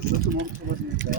그것도 멈춰버리니까.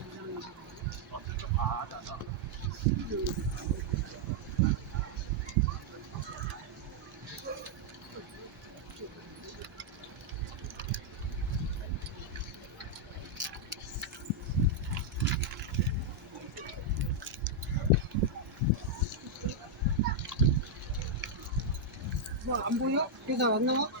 안 보여? 계산 안 나와?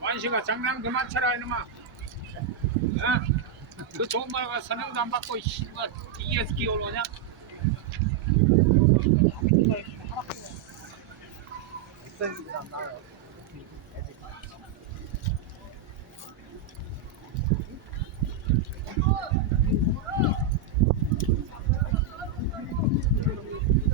완시가 장난 그만 쳐라 이놈아. 어? 그 좋은 말과 선행도 안 받고 씨발 이에서 끼어오냐?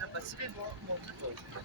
아빠 11번 뭐 어쩔 거 없어.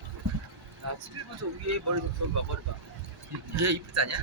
아 11번 저 위에 머리 좀 봐, 머리 봐. 얘 이쁘지 않냐?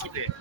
Absolutely.